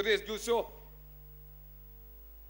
Yusof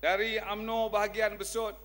dari AMNO bahagian Besut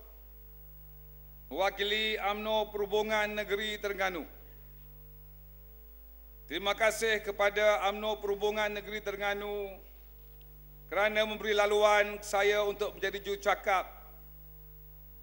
mewakili AMNO Perhubungan Negeri Terengganu. Terima kasih kepada AMNO Perhubungan Negeri Terengganu kerana memberi laluan saya untuk menjadi jurucakap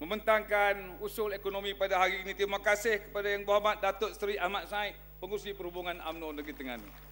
membentangkan usul ekonomi pada hari ini. Terima kasih kepada Yang Berhormat Datuk Seri Ahmad Said, Pengurusi Perhubungan AMNO Negeri Terengganu.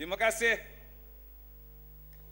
Terima kasih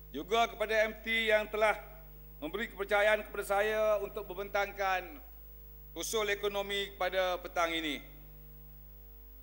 juga kepada MT yang telah memberi kepercayaan kepada saya untuk membentangkan usul ekonomi pada petang ini.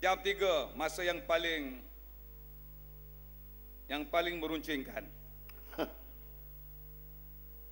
Jam 3, masa yang paling yang paling meruncingkan.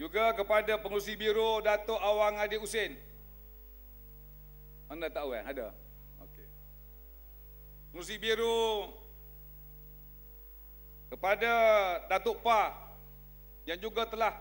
Juga kepada pengurusi biro Datuk Awang Adi Usin. Anda tahu kan? Ada? Okey. Pengurusi biro kepada Datuk Pa yang juga telah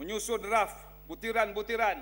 menyusun draft butiran-butiran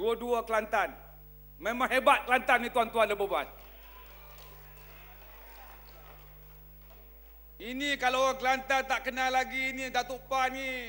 dua-dua Kelantan. Memang hebat Kelantan ni tuan-tuan dan puan Ini kalau orang Kelantan tak kenal lagi ni Datuk Pa ni.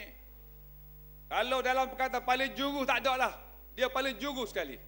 Kalau dalam perkataan paling jurus tak ada lah. Dia paling jurus sekali.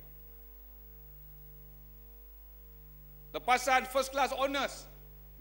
Lepasan first class honors.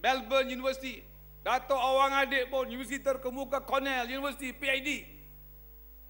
Melbourne University. Datuk Awang Adik pun Universiti Terkemuka Cornell University PhD.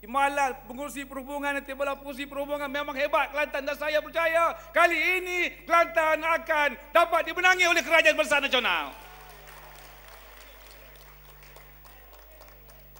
Himalal pengurusi perhubungan bola pengurusi perhubungan memang hebat Kelantan dan saya percaya kali ini Kelantan akan dapat dimenangi oleh kerajaan besar nasional.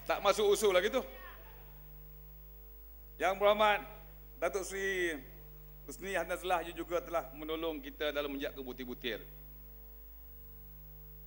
Tak masuk usul lagi tu. Yang berhormat Datuk Seri Husni Hanazlah juga telah menolong kita dalam menjak butir-butir.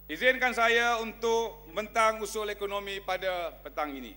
Izinkan saya untuk membentang usul ekonomi pada petang ini.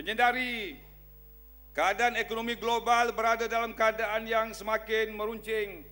Menyedari keadaan ekonomi global berada dalam keadaan yang semakin meruncing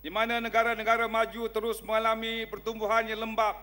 di mana negara-negara maju terus mengalami pertumbuhan yang lembap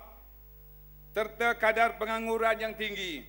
serta kadar pengangguran yang tinggi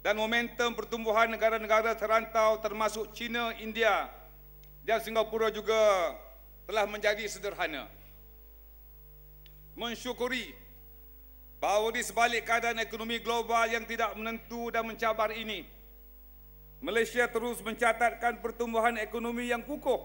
dan momentum pertumbuhan negara-negara terantau termasuk China, India dan Singapura juga telah menjadi sederhana. Mensyukuri bahawa di sebalik keadaan ekonomi global yang tidak menentu dan mencabar ini, Malaysia terus mencatatkan pertumbuhan ekonomi yang kukuh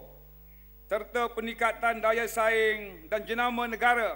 serta peningkatan daya saing dan jenama negara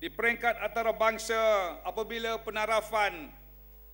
di peringkat antarabangsa apabila penarafan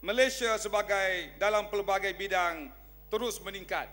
Malaysia sebagai dalam pelbagai bidang terus meningkat.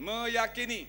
Meyakini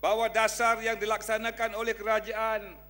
bahawa dasar yang dilaksanakan oleh kerajaan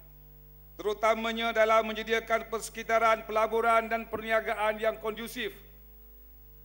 terutamanya dalam menyediakan persekitaran pelaburan dan perniagaan yang kondusif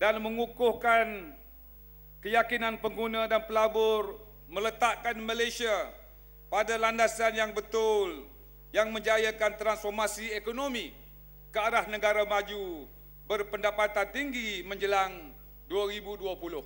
dan mengukuhkan keyakinan pengguna dan pelabur meletakkan Malaysia pada landasan yang betul yang menjayakan transformasi ekonomi ke arah negara maju berpendapatan tinggi menjelang 2020.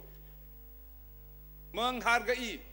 Menghargai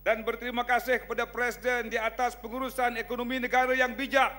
dan berterima kasih kepada Presiden di atas pengurusan ekonomi negara yang bijak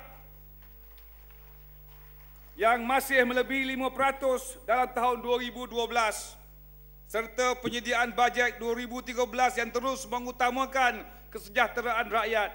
yang masih melebihi 5% dalam tahun 2012 serta penyediaan bajet 2013 yang terus mengutamakan kesejahteraan rakyat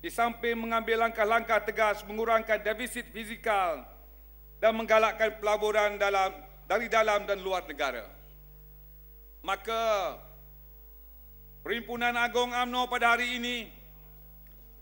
di samping mengambil langkah-langkah tegas mengurangkan defisit fizikal dan menggalakkan pelaburan dalam dari dalam dan luar negara. Maka Perhimpunan Agong AMNO pada hari ini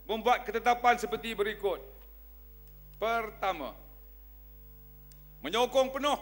membuat ketetapan seperti berikut. Pertama, menyokong penuh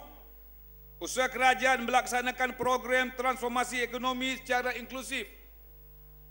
usaha kerajaan melaksanakan program transformasi ekonomi secara inklusif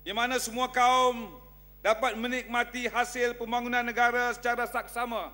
di mana semua kaum dapat menikmati hasil pembangunan negara secara saksama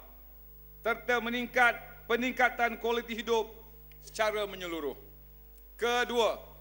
serta meningkat peningkatan kualiti hidup secara menyeluruh. Kedua,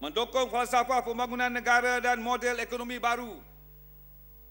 mendukung falsafah pembangunan negara dan model ekonomi baru,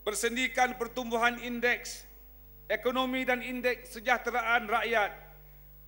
bersendikan pertumbuhan indeks ekonomi dan indeks sejahteraan rakyat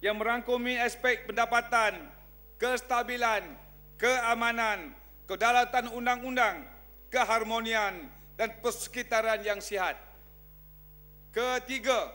yang merangkumi aspek pendapatan, kestabilan, keamanan, kedaulatan undang-undang, keharmonian dan persekitaran yang sihat. Ketiga,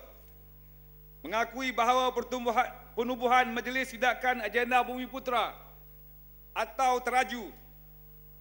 mengakui bahawa pertumbuhan penubuhan Majlis Tindakan Agenda Bumi Putra atau teraju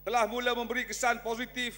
telah mula memberi kesan positif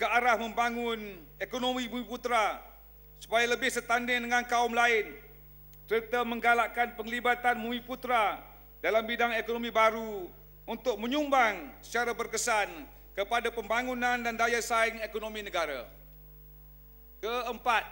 ke arah membangun ekonomi bumi putera supaya lebih setanding dengan kaum lain serta menggalakkan penglibatan bumi putera dalam bidang ekonomi baru untuk menyumbang secara berkesan kepada pembangunan dan daya saing ekonomi negara. Keempat,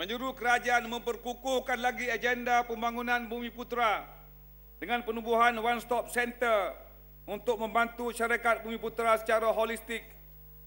menyuruh kerajaan memperkukuhkan lagi agenda pembangunan bumi putera dengan penubuhan One Stop Center untuk membantu syarikat Bumi Putera secara holistik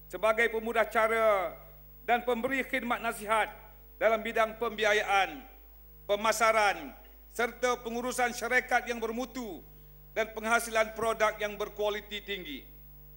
sebagai pemudah cara dan pemberi khidmat nasihat dalam bidang pembiayaan, pemasaran serta pengurusan syarikat yang bermutu dan penghasilan produk yang berkualiti tinggi.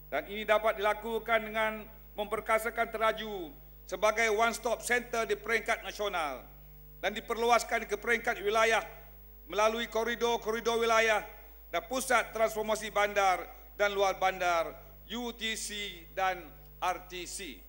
Dan ini dapat dilakukan dengan memperkasakan teraju sebagai one stop center di peringkat nasional dan diperluaskan ke peringkat wilayah melalui koridor-koridor wilayah dan pusat transformasi bandar dan luar bandar UTC dan RTC.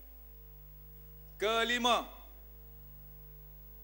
Kelima,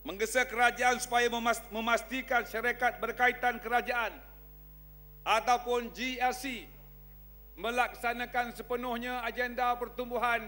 menggesa kerajaan supaya memastikan syarikat berkaitan kerajaan ataupun GRC melaksanakan sepenuhnya agenda pertumbuhan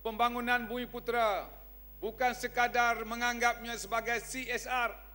pembangunan Bumi Putera bukan sekadar menganggapnya sebagai CSR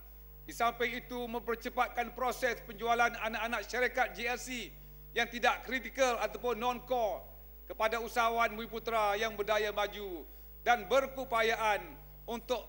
di samping itu mempercepatkan proses penjualan anak-anak syarikat GLC yang tidak kritikal ataupun non-core kepada usahawan Bumi Putera yang berdaya maju dan berkupayaan untuk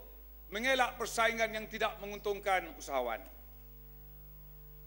mengelak persaingan yang tidak menguntungkan usahawan.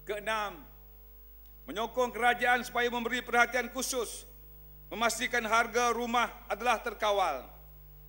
Keenam, menyokong kerajaan supaya memberi perhatian khusus memastikan harga rumah adalah terkawal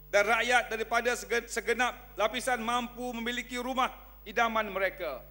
dan rakyat daripada segenap lapisan mampu memiliki rumah idaman mereka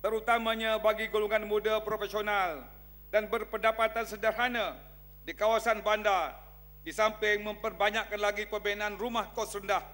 terutamanya bagi golongan muda profesional dan berpendapatan sederhana di kawasan bandar di samping memperbanyakkan lagi pembinaan rumah kos rendah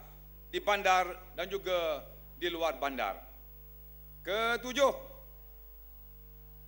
di bandar dan juga di luar bandar. Ketujuh,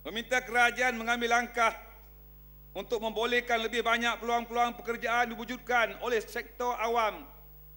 meminta kerajaan mengambil langkah untuk membolehkan lebih banyak peluang-peluang pekerjaan diwujudkan oleh sektor awam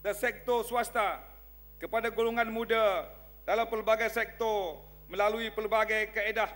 dan sektor swasta kepada golongan muda dalam pelbagai sektor melalui pelbagai kaedah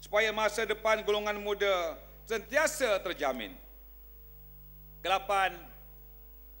supaya masa depan golongan muda sentiasa terjamin. Kelapan,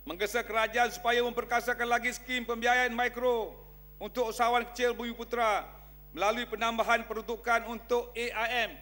menggesa kerajaan supaya memperkasakan lagi skim pembiayaan mikro untuk usahawan kecil Bumi Putra melalui penambahan peruntukan untuk AIM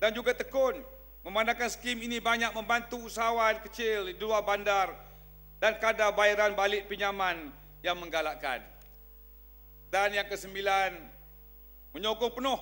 dan juga tekun memandangkan skim ini banyak membantu usahawan kecil di luar bandar dan kadar bayaran balik pinjaman yang menggalakkan. Dan yang kesembilan, menyokong penuh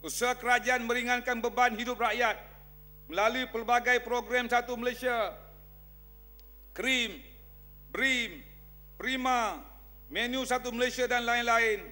usaha kerajaan meringankan beban hidup rakyat melalui pelbagai program Satu Malaysia, KRIM, BRIM, PRIMA, Menu Satu Malaysia dan lain-lain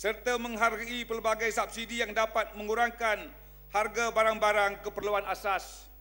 serta menghargai pelbagai subsidi yang dapat mengurangkan harga barang-barang keperluan asas.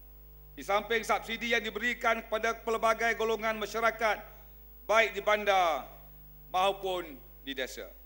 Di samping subsidi yang diberikan kepada pelbagai golongan masyarakat baik di bandar maupun di desa.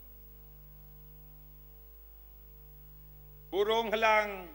burung helang,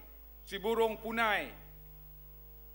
si burung punai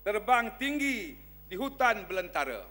terbang tinggi di hutan belantara.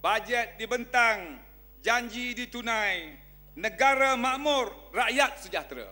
Bajet dibentang, janji ditunai, negara makmur, rakyat sejahtera.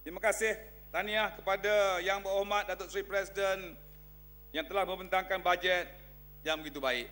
Terima kasih tahniah kepada Yang Berhormat Datuk Seri Presiden yang telah membentangkan bajet yang begitu baik.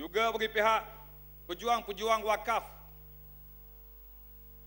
Juga bagi pihak pejuang-pejuang wakaf.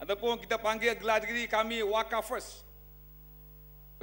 Ataupun kita panggil gelar diri kami wakaf first.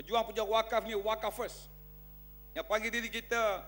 Pejuang-pejuang wakaf ni wakaf first. Yang panggil diri kita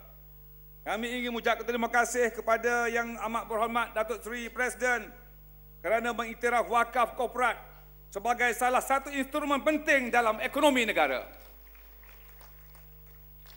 kami ingin mengucapkan terima kasih kepada yang amat berhormat Datuk Seri Presiden kerana mengiktiraf wakaf korporat sebagai salah satu instrumen penting dalam ekonomi negara.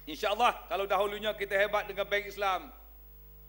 InsyaAllah kalau dahulunya kita hebat dengan Bank Islam,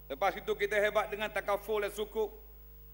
Lepas itu kita hebat dengan takaful dan sukuk.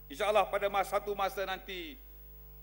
InsyaAllah pada masa satu masa nanti,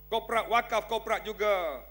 korporat wakaf korporat juga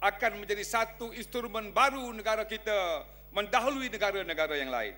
akan menjadi satu instrumen baru negara kita mendahului negara-negara yang lain.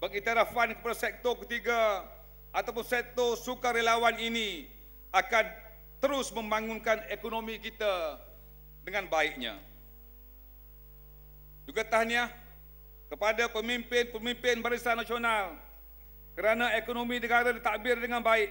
Pengiktirafan kepada sektor ketiga ataupun sektor sukarelawan ini akan terus membangunkan ekonomi kita dengan baiknya. Juga tahniah kepada pemimpin-pemimpin barisan nasional kerana ekonomi negara ditakbir dengan baik.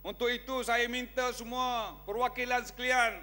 Untuk itu saya minta semua perwakilan sekalian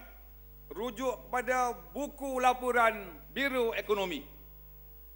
rujuk pada buku laporan Biro Ekonomi.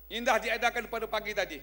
Indah diadakan pada pagi tadi.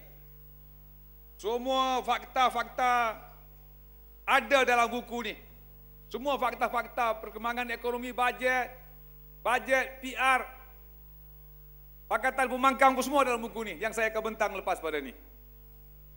Semua fakta-fakta ada dalam buku ni. Semua fakta-fakta perkembangan ekonomi, bajet, bajet, PR, Pakatan Pemangkang semua dalam buku ni yang saya akan bentang lepas pada ni.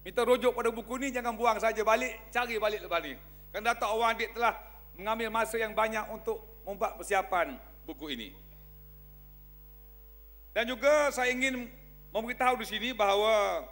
Minta rujuk pada buku ni jangan buang saja balik, cari balik lepas ni. Kan Datuk Awang Adik telah mengambil masa yang banyak untuk membuat persiapan buku ini. Dan juga saya ingin memberitahu di sini bahawa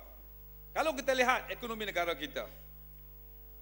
kalau kita lihat ekonomi negara kita,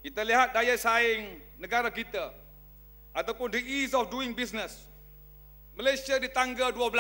kita lihat daya saing negara kita ataupun the ease of doing business, Malaysia di tangga 12.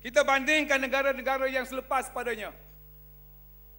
Kita bandingkan negara-negara yang selepas padanya.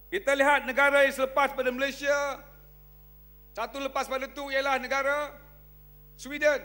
Kita lihat negara yang selepas pada Malaysia, satu lepas pada itu ialah negara Sweden.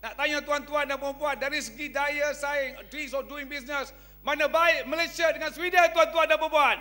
Nak tanya tuan-tuan dan puan-puan dari segi daya saing, ease of doing business, mana baik Malaysia dengan Sweden tuan-tuan dan puan-puan?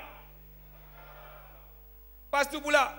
Lepas tu pula,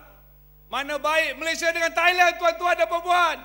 mana baik Malaysia dengan Thailand tuan-tuan dan puan-puan?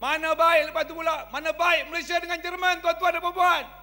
Mana baik lepas tu pula, mana baik Malaysia dengan Jerman tuan-tuan dan puan-puan?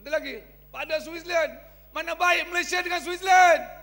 Ada lagi, pada Switzerland, mana baik Malaysia dengan Switzerland?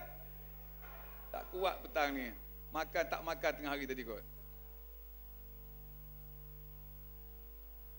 tak kuat petang ni. Makan tak makan tengah hari tadi kot.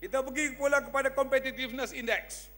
Kita pergi pula kepada competitiveness index.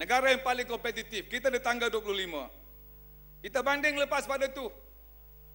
Negara yang paling kompetitif. Kita di tangga 25. Kita banding lepas pada tu.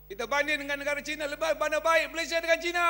Kita banding dengan negara China. Lepas mana baik Malaysia dengan China.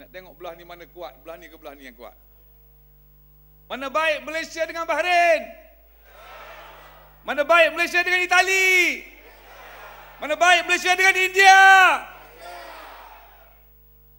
Nak tengok belah ni mana kuat. Belah ni ke belah ni yang kuat. Mana baik Malaysia dengan Bahrain. Mana baik Malaysia dengan Itali? Mana baik Malaysia dengan India?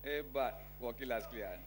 Hebat wakilan sekalian.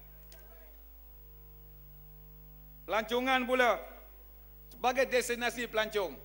Pelancongan pula sebagai destinasi pelancong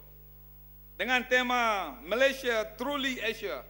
dengan tema Malaysia Truly Asia.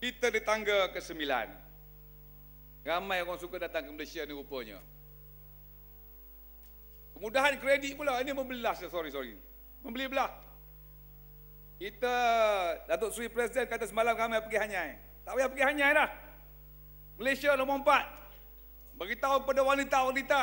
Kita di tangga ke-9. Ramai orang suka datang ke Malaysia ni rupanya. Kemudahan kredit pula ini membelah sorry sorry membeli belah. Kita Datuk Seri Presiden kata semalam kami pergi Hanyai. Tak payah pergi Hanyai dah. Malaysia nombor empat. Beritahu kepada wanita-wanita.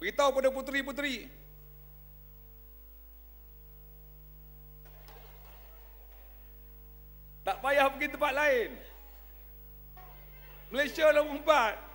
Beritahu kepada puteri-puteri. Tak payah pergi tempat lain. Malaysia nombor empat.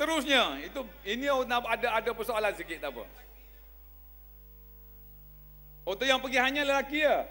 Seterusnya, itu ini ada ada persoalan sikit tak apa. Oh tu yang pergi hanya lelaki ya.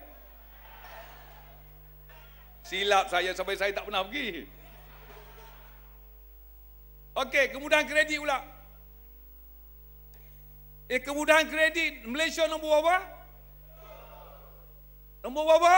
Silap saya sampai saya tak pernah pergi. Okey, kemudahan kredit pula. Eh kemudahan kredit Malaysia nombor berapa? Nombor berapa?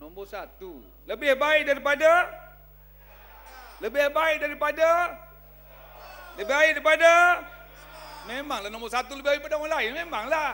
Nombor satu. Lebih baik daripada lebih baik daripada Lebih baik daripada Memanglah nombor satu lebih baik daripada orang lain? Memanglah.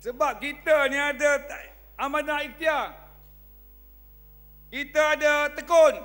Sebab kita ni ada Amanah ikhtiar. Kita ada tekun.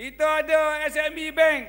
Kita ada SMB Bank.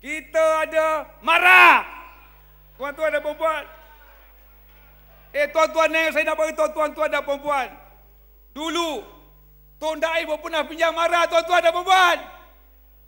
Kita ada marah. Tuan-tuan dan perempuan. Eh tuan-tuan yang saya nak bagi tuan-tuan dan perempuan. Dulu Tun Dai pun pernah pinjam marah tuan-tuan dan perempuan.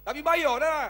Tapi bayar dah.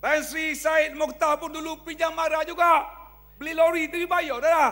Tan Sri Said Mokhtar pun dulu pinjam marah juga. Beli lori tapi bayar dah.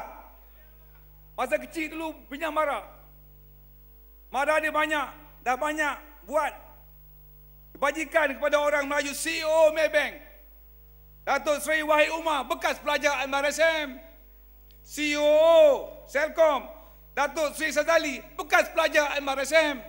Masa kecil dulu pinjam marah. Marah dia banyak. Dah banyak buat. Kebajikan kepada orang Melayu CEO Maybank. Datuk Seri Wahid Umar bekas pelajar MRSM. CEO Selcom. Datuk Sri Sadali bekas pelajar MRSM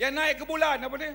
yang naik ke bulan apa ni?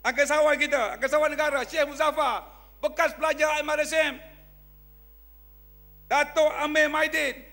Angkasawan kita, Angkasawan Negara Syekh Muzaffar bekas pelajar MRSM. Datuk Amir Maidin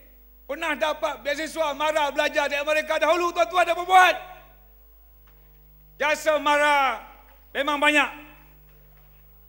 pernah dapat beasiswa marah belajar di Amerika dahulu tuan-tuan dan puan Jasa marah memang banyak.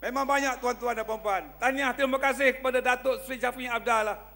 Memang banyak tuan-tuan dan puan-puan. Tahniah terima kasih kepada Datuk Sri Syafiq Abdal lah.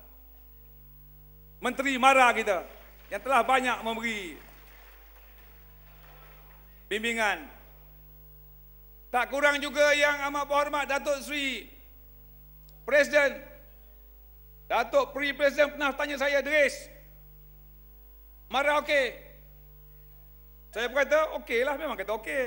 Menteri Mara kita yang telah banyak memberi bimbingan. Tak kurang juga yang amat berhormat Datuk Seri Presiden Datuk Pri Presiden pernah tanya saya, Dres, marah okey? Saya berkata, okey lah, memang kata okey.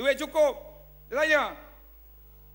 Duit cukup. Dia tanya.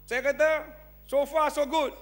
Saya kata, so far so good.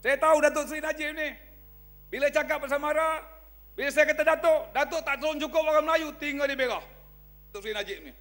Saya tahu Datuk Seri Najib ni. Bila cakap pasal marah, bila saya kata Datuk, Datuk tak tolong cukup orang Melayu, tinggal di merah. Datuk Seri Najib ni.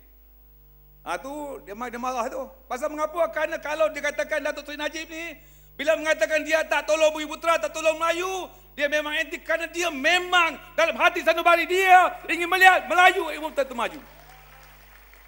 Ha, tu dia, dia marah tu. Pasal mengapa? Kerana kalau dikatakan Datuk Seri Najib ni, bila mengatakan dia tak tolong Bumi Putra, tak tolong Melayu, dia memang anti kerana dia memang dalam hati sanubari dia ingin melihat Melayu Bumi Putra itu maju.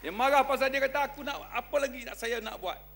Dia marah pasal dia kata aku nak apa lagi nak saya nak buat?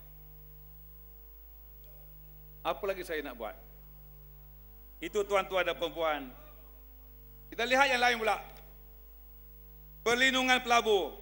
Apa lagi saya nak buat? Itu tuan-tuan dan perempuan. Kita lihat yang lain pula. Perlindungan pelabur.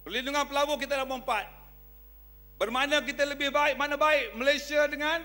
Perlindungan pelabur kita dah empat. Bermakna kita lebih baik, mana baik Malaysia dengan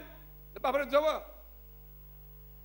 lepas pada apa?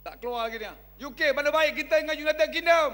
Tak keluar lagi dia. UK mana baik kita dengan United Kingdom?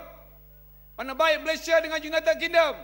Mana baik Malaysia dengan United Kingdom?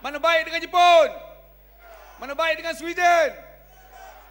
Mana baik dengan Jepun? Mana baik dengan Sweden?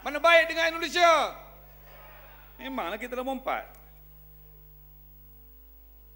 Mana baik dengan Indonesia? Memanglah kita nombor empat.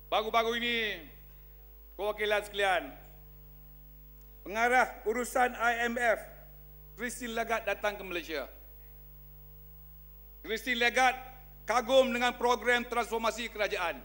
Baru-baru ini, perwakilan sekalian, pengarah urusan IMF Christine Lagarde datang ke Malaysia. Christine Lagarde kagum dengan program transformasi kerajaan.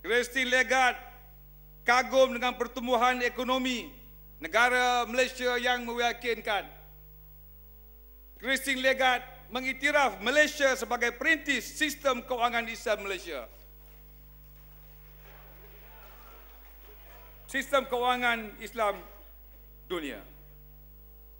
Christine Lagarde kagum dengan pertumbuhan ekonomi negara Malaysia yang meyakinkan. Christine Lagarde mengiktiraf Malaysia sebagai perintis sistem kewangan Islam Malaysia. Sistem kewangan Islam dunia.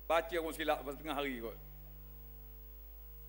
Baca orang silap pasal tengah hari kot.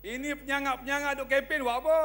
Ini penyangak-penyangak duk kempen buat apa?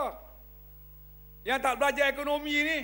Yang tak belajar ekonomi ni.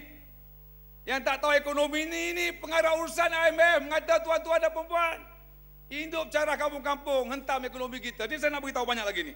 Yang tak tahu ekonomi ni, ini pengarah urusan IMF mengata tuan-tuan dan perempuan. Hidup cara kampung-kampung, hentam ekonomi kita. Ini saya nak beritahu banyak lagi ni.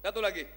Satu lagi.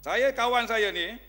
Saya kawan saya ni,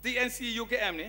TNC UKM ni,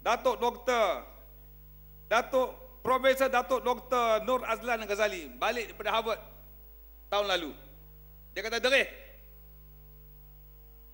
Datuk Doktor, Datuk Profesor Datuk Dr. Nur Azlan Ghazali balik daripada Harvard tahun lalu. Dia kata, Dereh,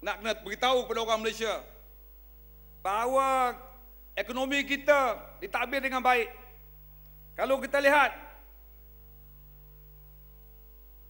nak kena beritahu kepada orang Malaysia bahawa ekonomi kita ditakbir dengan baik. Kalau kita lihat,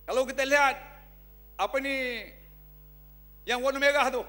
kalau kita lihat apa ni yang warna merah tu,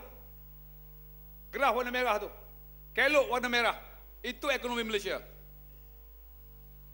graf warna merah tu, kelok warna merah, itu ekonomi Malaysia.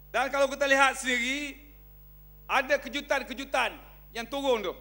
Dan kalau kita lihat sendiri, ada kejutan-kejutan yang turun tu.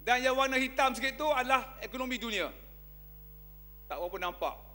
Dan yang warna hitam sikit tu adalah ekonomi dunia. Tak apa nampak.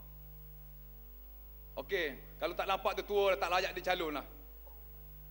Okey, kalau tak nampak tu tua tak layak dia calon lah.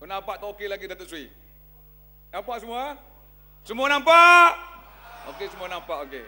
Kalau nampak tak okey lagi Datuk Seri. Nampak semua? Semua nampak? Okey, semua nampak. Okey.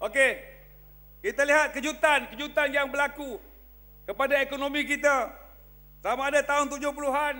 Okey. Kita lihat kejutan, kejutan yang berlaku kepada ekonomi kita sama ada tahun 70-an,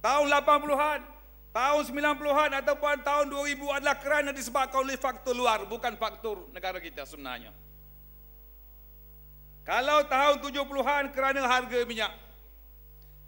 tahun 80-an, tahun 90-an ataupun tahun 2000 adalah kerana disebabkan oleh faktor luar bukan faktor negara kita sebenarnya. Kalau tahun 70-an kerana harga minyak.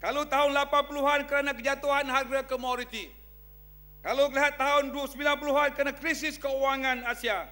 Kalau tahun 80-an kerana kejatuhan harga komoditi. Kalau lihat tahun 90-an kerana krisis keuangan Asia.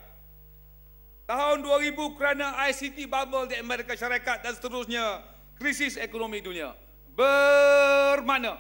Tahun 2000 kerana ICT bubble di Amerika Syarikat dan seterusnya krisis ekonomi dunia. Bermakna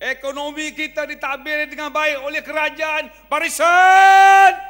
ekonomi kita ditabir dengan baik oleh kerajaan barisan.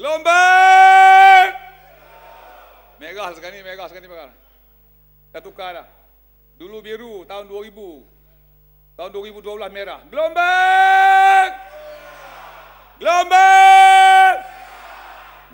Gelombang. Merah sekarang ni, merah sekarang ni merah. Dah tukar dah. Dulu biru tahun 2000. Tahun 2012 merah. Gelombang. Gelombang!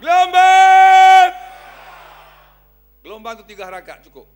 Gelombang! Gelombang tu tiga harakat cukup.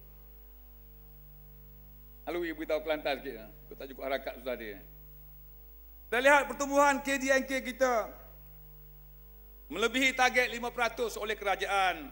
Lalu ibu tahu Kelantan sikit. Aku tak cukup harakat susah dia. Kita lihat pertumbuhan KDNK kita melebihi target 5% oleh kerajaan.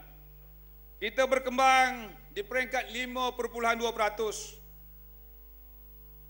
Kita berkembang di peringkat 5.2%.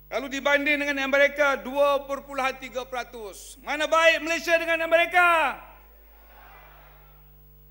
Kalau dibanding dengan Amerika 2.3%. Mana baik Malaysia dengan Amerika?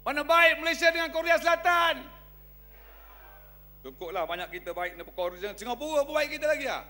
Mana baik Malaysia dengan Korea Selatan? Cukuplah banyak kita baik dengan Korea. Singapura pun baik kita lagi lah.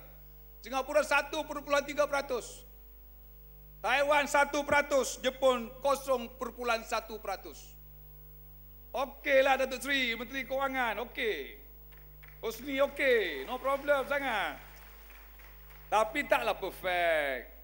Singapura 1.3 peratus. Taiwan 1 peratus. Jepun 0.1 peratus. Okeylah Datuk Seri, Menteri Kewangan. Okey. Husni okey. No problem sangat. Tapi taklah perfect.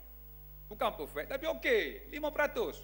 Bukan perfect, tapi okey. 5 peratus.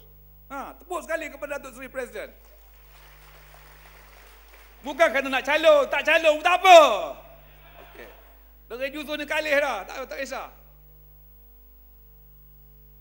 Ha, tepuk sekali kepada Datuk Seri Presiden. Bukan kerana nak calon, tak calon tak apa. Okey. Dari justru ni kalih dah, tak tak kisah.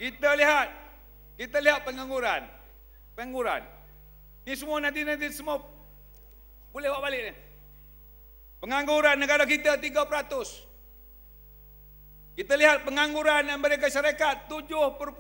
Kita lihat, kita lihat pengangguran. Pengangguran. Ni semua nanti nanti semua boleh buat balik ni. Pengangguran negara kita 3%. Kita lihat pengangguran Amerika Syarikat 7.9%.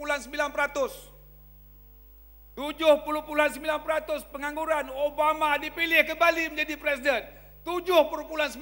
70.9% pengangguran Obama dipilih kembali menjadi presiden 7.9%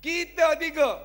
kita tiga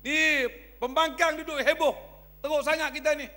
ni pembangkang duduk heboh teruk sangat kita ni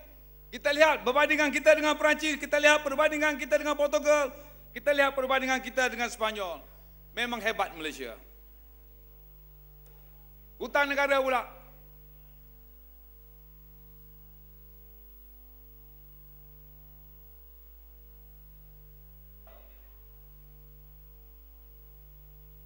kita lihat perbandingan kita dengan Perancis kita lihat perbandingan kita dengan Portugal kita lihat perbandingan kita dengan Sepanyol memang hebat Malaysia hutang negara pula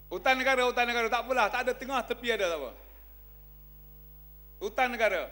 Hutan negara, hutan negara. Tak apalah, tak ada tengah tepi ada tak apa. Hutan negara.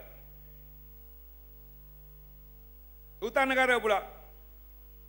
Hutan negara pula.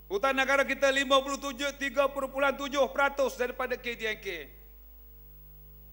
Hutan negara kita 57, 3.7% daripada KDNK.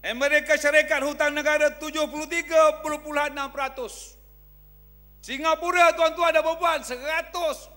Amerika Syarikat hutan negara 73.6%. Singapura tuan-tuan dan puan 105.7%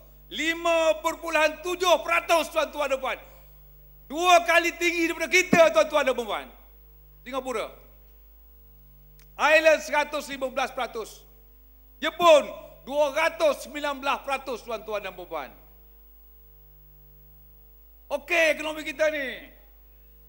tuan-tuan dan puan. Dua kali tinggi daripada kita tuan-tuan dan puan Singapura. Ireland 115%. Jepun 219% tuan-tuan dan puan Okey ekonomi kita ni.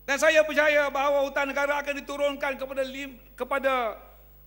Dan saya percaya bahawa hutan negara akan diturunkan kepada lim, kepada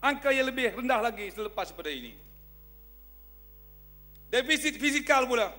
angka yang lebih rendah lagi selepas daripada ini. Defisit fizikal pula.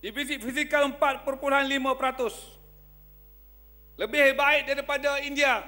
Defisit fizikal 4.5%. Lebih baik daripada India.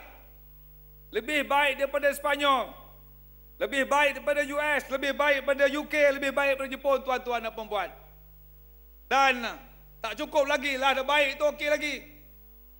Lebih baik daripada Sepanyol. Lebih baik daripada US, lebih baik daripada UK, lebih baik daripada Jepun tuan-tuan dan puan Dan tak cukup lagi lah ada baik itu okey lagi.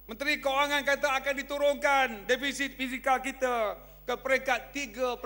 Menteri Keuangan kata akan diturunkan defisit fizikal kita ke peringkat 3%.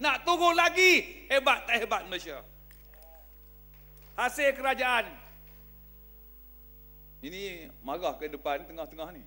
Nak turun lagi, hebat tak hebat Malaysia. Hasil kerajaan ini marah ke depan tengah-tengah ni.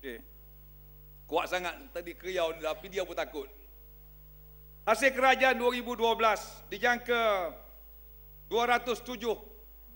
Okey. Kuat sangat tadi keriau tapi dia pun takut. Hasil kerajaan 2012 dijangka 207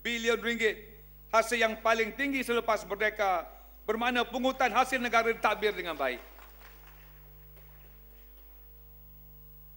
bilion ringgit. Hasil yang paling tinggi selepas merdeka bermakna pungutan hasil negara ditakbir dengan baik.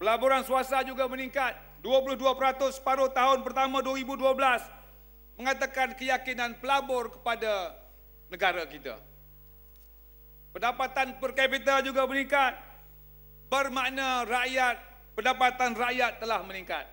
Pelaburan swasta juga meningkat 22% separuh tahun pertama 2012 mengatakan keyakinan pelabur kepada negara kita. Pendapatan per kapita juga meningkat. Bermakna rakyat, pendapatan rakyat telah meningkat.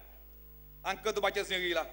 Angka tu baca sendirilah.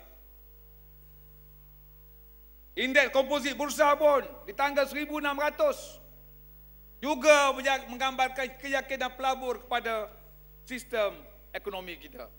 Indeks komposit bursa pun di tanggal 1600 juga menggambarkan keyakinan pelabur kepada sistem ekonomi kita.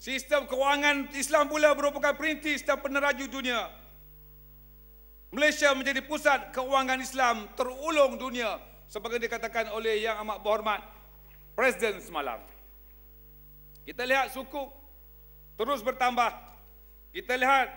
Sistem kewangan Islam pula merupakan perintis dan peneraju dunia. Malaysia menjadi pusat kewangan Islam terulung dunia sebagai dikatakan oleh Yang Amat Berhormat Presiden semalam. Kita lihat suku terus bertambah. Kita lihat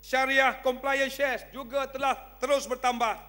syariah compliance shares juga telah terus bertambah.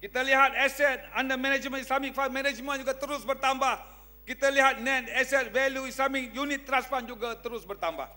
Kita lihat aset under management Islamic fund management juga terus bertambah kita lihat net asset value Islamic unit trust fund juga terus bertambah.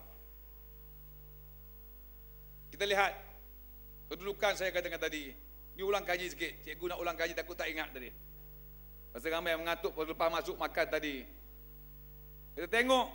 Kita lihat kedudukan saya katakan tadi. Ni ulang kaji sikit. Cikgu nak ulang kaji takut tak ingat tadi. Pasal ramai yang mengantuk pada lepas masuk makan tadi. Kita tengok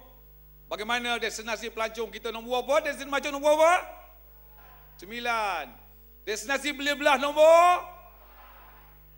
bagaimana destinasi pelancong kita nombor apa? Destinasi macam nombor apa? Sembilan. Destinasi beli belah nombor?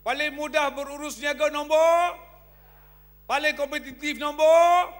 Paling mudah berurus niaga nombor? Paling kompetitif nombor?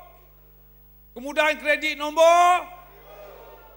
Kemudahan kredit nombor?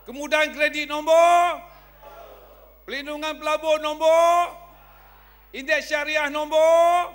Kemudahan kredit nombor. Pelindungan pelabur nombor. Indeks syariah nombor.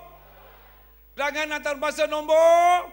Perangan antarabangsa nombor.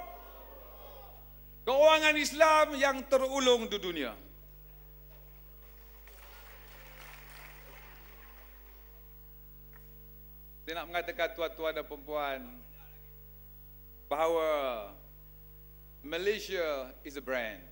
Keuangan Islam yang terulung di dunia. Saya nak mengatakan tuan-tuan dan perempuan bahawa Malaysia is a brand.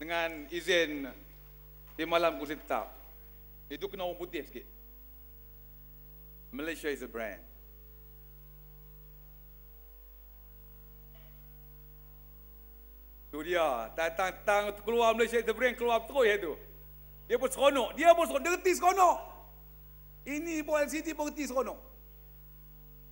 Dengan izin di malam kursi tetap. Itu kena orang putih sikit. Malaysia is a brand. Tu dia, tang-tang keluar Malaysia brand, keluar terus ya tu. Dia pun seronok, dia pun seronok, dia reti seronok. Ini pun LCT pun reti seronok.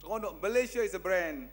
Seronok, Malaysia is a brand.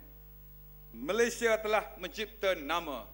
Malaysia telah mencipta nama.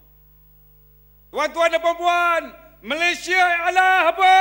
Tuan-tuan dan puan Malaysia adalah apa?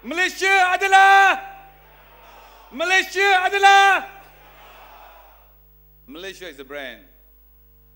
Malaysia adalah Malaysia adalah Malaysia is a brand.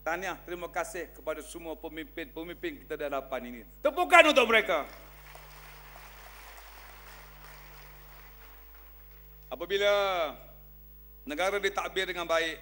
Tahniah, terima kasih kepada semua pemimpin-pemimpin kita di hadapan ini. Tepukan untuk mereka. Apabila negara ditakbir dengan baik,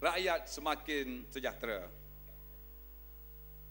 rakyat semakin sejahtera.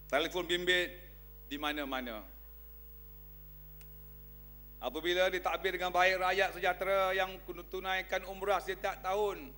Telefon bimbit di mana-mana. Apabila ditakbir dengan baik rakyat sejahtera yang tunaikan umrah setiap tahun,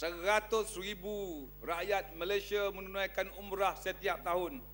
seratus ribu rakyat Malaysia menunaikan umrah setiap tahun.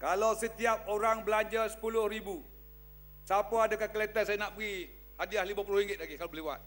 Kalau setiap orang belanja sepuluh ribu, Siapa ada kalkulator saya nak beri hadiah RM50 lagi kalau boleh buat.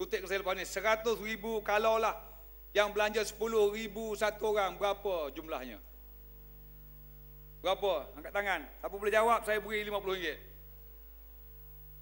Kutip ke saya lepas ni, 100 ribu kalau lah yang belanja 10 ribu satu orang, berapa jumlahnya? Berapa? Angkat tangan. Siapa boleh jawab, saya beri RM50.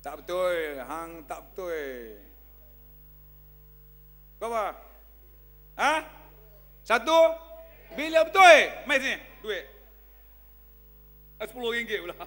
Tak betul. Hang tak betul. Berapa? Ha? Satu? Bila betul? Mai sini. Duit. RM10 pula.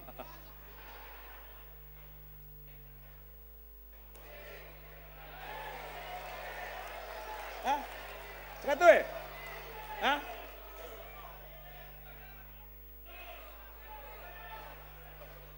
Ha? Seratus eh? Ha?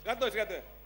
Seratus, seratus.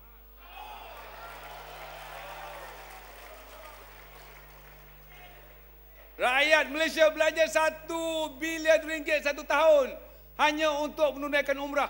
Rakyat Malaysia belanja satu bilion ringgit satu tahun hanya untuk menunaikan umrah.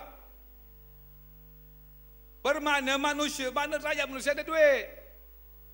Bermakna manusia, makna rakyat manusia ada duit.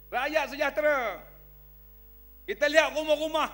Rakyat sejahtera. Kita lihat rumah-rumah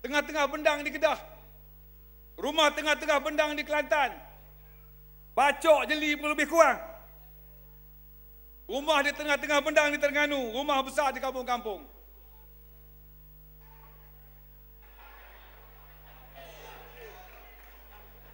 tengah-tengah bendang di Kedah. Rumah tengah-tengah bendang di Kelantan. Bacok jeli pun lebih kurang. Rumah di tengah-tengah bendang di Terengganu. Rumah besar di kampung-kampung.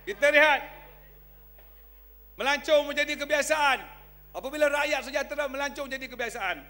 Kita lihat. Melancong menjadi kebiasaan. Apabila rakyat sejahtera melancong jadi kebiasaan.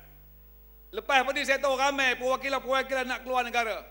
Lepas pada saya tahu ramai perwakilan-perwakilan nak keluar negara.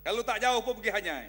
Kalau tak jauh pun pergi hanya.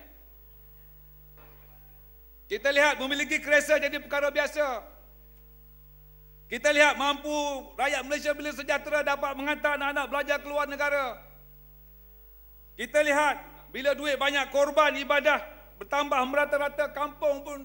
Kita lihat memiliki kereta jadi perkara biasa. Kita lihat mampu rakyat Malaysia bila sejahtera dapat menghantar anak-anak belajar keluar negara. Kita lihat bila duit banyak korban ibadah bertambah merata-rata kampung pun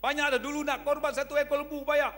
banyak ada dulu nak korban satu ekor lembu bayar.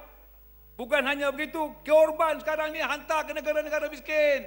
Bukan hanya begitu, korban sekarang ni hantar ke negara-negara miskin.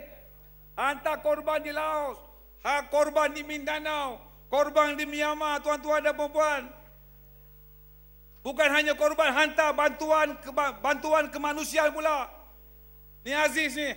Hantar korban di Laos, ha, korban di Mindanao, korban di Myanmar, tuan-tuan dan perempuan. Bukan hanya korban, hantar bantuan ke, bantuan kemanusiaan pula. Ni Aziz ni,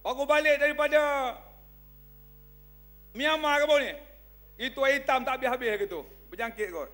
baru balik daripada Myanmar ke ni? Itu hitam tak habis-habis gitu. Berjangkit kot.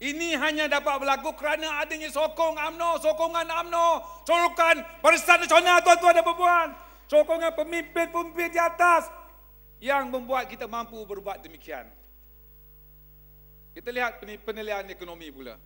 Ini hanya dapat berlaku kerana adanya sokong AMNO, sokongan AMNO, sokongan Barisan Nasional tuan-tuan dan perempuan, sokongan pemimpin-pemimpin di atas yang membuat kita mampu berbuat demikian. Kita lihat penilaian ekonomi pula.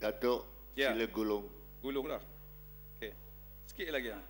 Datuk, ya. sila gulung. Gulunglah. Okey. Sikit lagi. Ya.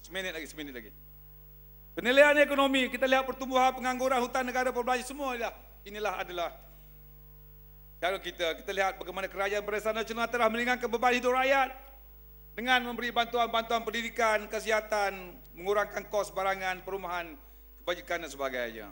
Seminit lagi, seminit lagi. Penilaian ekonomi, kita lihat pertumbuhan pengangguran hutan negara perbelanja semua inilah, inilah adalah kalau kita kita lihat bagaimana kerajaan Barisan Nasional telah meringankan beban hidup rakyat dengan memberi bantuan-bantuan pendidikan, kesihatan, mengurangkan kos barangan, perumahan, kebajikan dan sebagainya.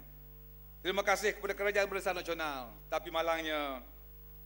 Terima kasih kepada Kerajaan Barisan Nasional. Tapi malangnya,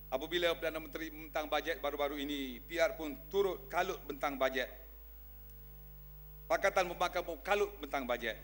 apabila Perdana Menteri membentang bajet baru-baru ini, PR pun turut kalut bentang bajet. Pakatan Pembangkang pun kalut bentang bajet.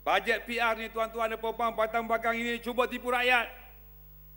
Bajet PR ni tuan-tuan dan puan-puan, Pakatan Pembangkang ini cuba tipu rakyat.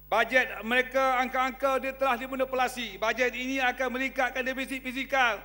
Bajet mereka, angka-angka dia telah dimanipulasi. Bajet ini akan meningkatkan defisit fizikal.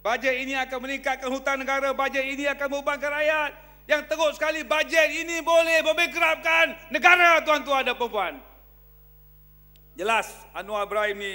Bajet ini akan meningkatkan hutang negara. Bajet ini akan membebankan rakyat yang teruk sekali bajet ini boleh membankruptkan negara tuan-tuan dan puan-puan. Jelas Anwar Ibrahim ni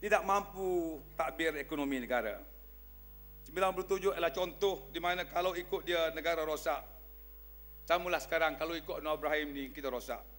tidak mampu takbir ekonomi negara. 97 adalah contoh di mana kalau ikut dia negara rosak. Samalah sekarang kalau ikut Anwar Ibrahim ni kita rosak.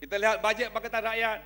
Kita lihat bajet Pakatan Rakyat.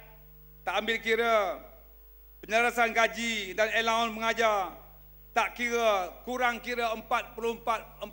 Tak ambil kira penyelarasan gaji dan allowance mengajar. Tak kira kurang kira 44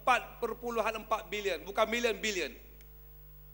4.4 bilion. Bukan million bilion.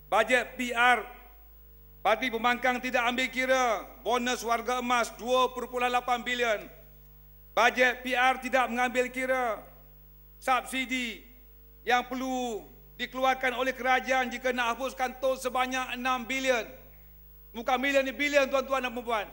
Bajet PR Parti Pembangkang tidak ambil kira. Bonus warga emas 2.8 bilion. Bajet PR tidak mengambil kira. Subsidi yang perlu dikeluarkan oleh kerajaan jika nak hapuskan tol sebanyak 6 bilion bukan million ni bilion tuan-tuan dan puan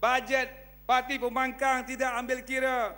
bajet Parti Pembangkang tidak ambil kira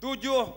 Tujuh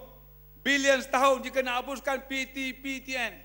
bilion setahun jika nak hapuskan PT, PTN.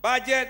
Bajet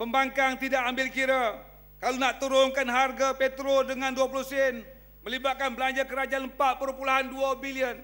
pembangkang tidak ambil kira. Kalau nak turunkan harga petrol dengan 20 sen, melibatkan belanja kerajaan 4.2 bilion.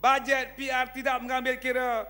Bajet PR tidak mengambil kira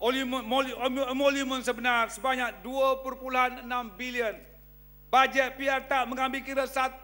emolumen sebenar sebanyak 2.6 bilion. Bajet PR tak mengambil kira satu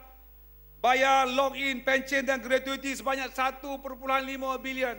bayar login pension dan gratuiti sebanyak 1.5 bilion.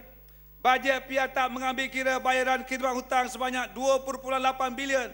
Bajet pihak tak mengambil kira bayaran khidmat hutang sebanyak 2.8 bilion.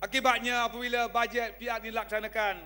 Akibatnya apabila bajet pihak dilaksanakan,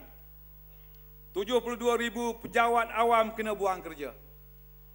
72 ribu pejabat awam kena buang kerja.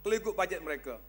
Kalau ikut bajet mereka.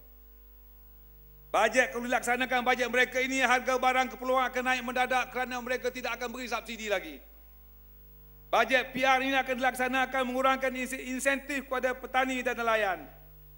Bajet kalau dilaksanakan bajet mereka ini harga barang keperluan akan naik mendadak kerana mereka tidak akan beri subsidi lagi. Bajet PR ini akan dilaksanakan mengurangkan insentif kepada petani dan nelayan.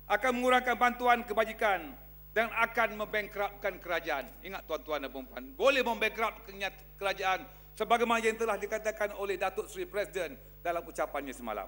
Akan mengurangkan bantuan kebajikan dan akan membangkrupkan kerajaan. Ingat tuan-tuan dan puan-puan, boleh membangkrupkan kerajaan sebagaimana yang telah dikatakan oleh Datuk Seri Presiden dalam ucapannya semalam.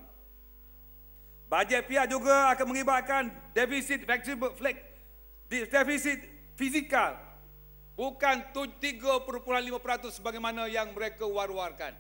Bajet PR juga akan mengibatkan defisit flexible flex, defisit fizikal bukan 3.5% sebagaimana yang mereka war-warkan.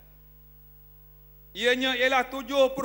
Ianya ialah 7.2%.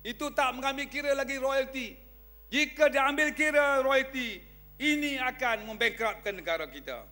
Itu tak mengambil kira lagi royalty. Jika diambil kira royalty, ini akan membangkrupkan negara kita.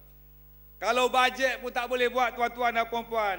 Kalau bajet pun tak boleh buat tuan-tuan dan puan-puan,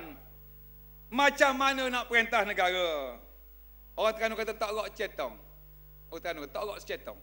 macam mana nak perintah negara? Orang Terengganu kata tak rok cetong. Orang Terengganu kata tak rok cetong.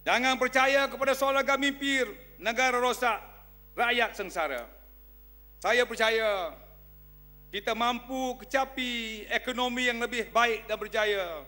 Jangan percaya kepada soal mimpir, negara rosak, rakyat sengsara. Saya percaya kita mampu kecapi ekonomi yang lebih baik dan berjaya.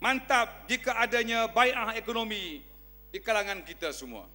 Mantap jika adanya bai'ah ekonomi di kalangan kita semua.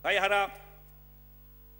Saya harap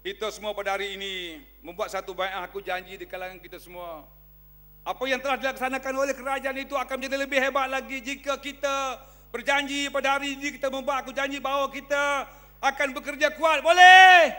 kita semua pada hari ini membuat satu bai'ah aku janji di kalangan kita semua. Apa yang telah dilaksanakan oleh kerajaan itu akan menjadi lebih hebat lagi jika kita berjanji pada hari ini kita membuat aku janji bahawa kita akan bekerja kuat. Boleh?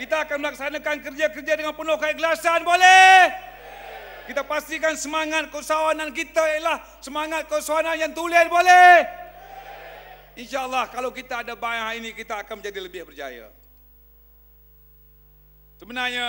Kita akan melaksanakan kerja-kerja dengan penuh keikhlasan, boleh? Kita pastikan semangat keusahawanan kita ialah semangat keusahawanan yang tulen, boleh? InsyaAllah kalau kita ada bayar ini, kita akan menjadi lebih berjaya. Sebenarnya...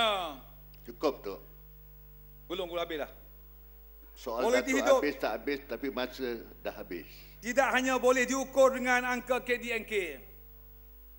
Cukup, tu. Belum, belum habis dah. Soal boleh hidup. habis tak habis, tapi masa dah habis. Tidak hanya boleh diukur dengan angka KDNK.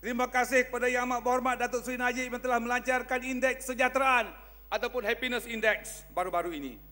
Terima kasih kepada Yang Amat Berhormat Datuk Seri Najib yang telah melancarkan indeks kesejahteraan ataupun happiness index baru-baru ini.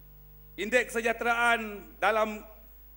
Indeks kesejahteraan dalam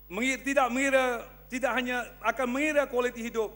mengira, tidak mengira tidak hanya akan mengira kualiti hidup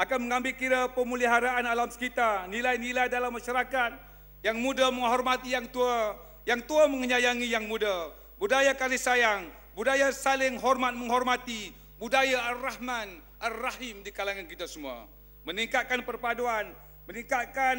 akan mengambil kira pemeliharaan alam sekitar, nilai-nilai dalam masyarakat yang muda menghormati yang tua, yang tua menyayangi yang muda, budaya kasih sayang, budaya saling hormat menghormati, budaya ar-Rahman, ar-Rahim di kalangan kita semua meningkatkan perpaduan, meningkatkan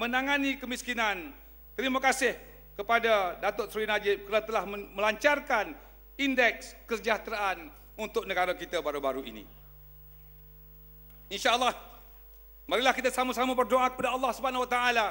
menangani kemiskinan. Terima kasih kepada Datuk Seri Najib kerana telah melancarkan indeks kesejahteraan untuk negara kita baru-baru ini. InsyaAllah Marilah kita sama-sama berdoa kepada Allah Subhanahu Wa Taala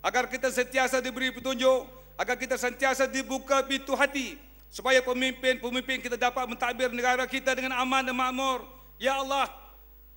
agar kita sentiasa diberi petunjuk, agar kita sentiasa dibuka pintu hati supaya pemimpin-pemimpin kita dapat mentadbir negara kita dengan aman dan makmur. Ya Allah,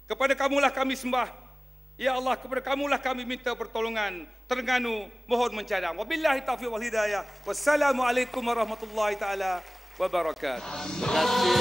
kepada kamulah kami sembah. Ya Allah, kepada kamulah kami minta pertolongan. Terengganu, mohon mencadang. Wabillahi taufiq wal hidayah. Wassalamualaikum warahmatullahi taala wabarakatuh. Kasih.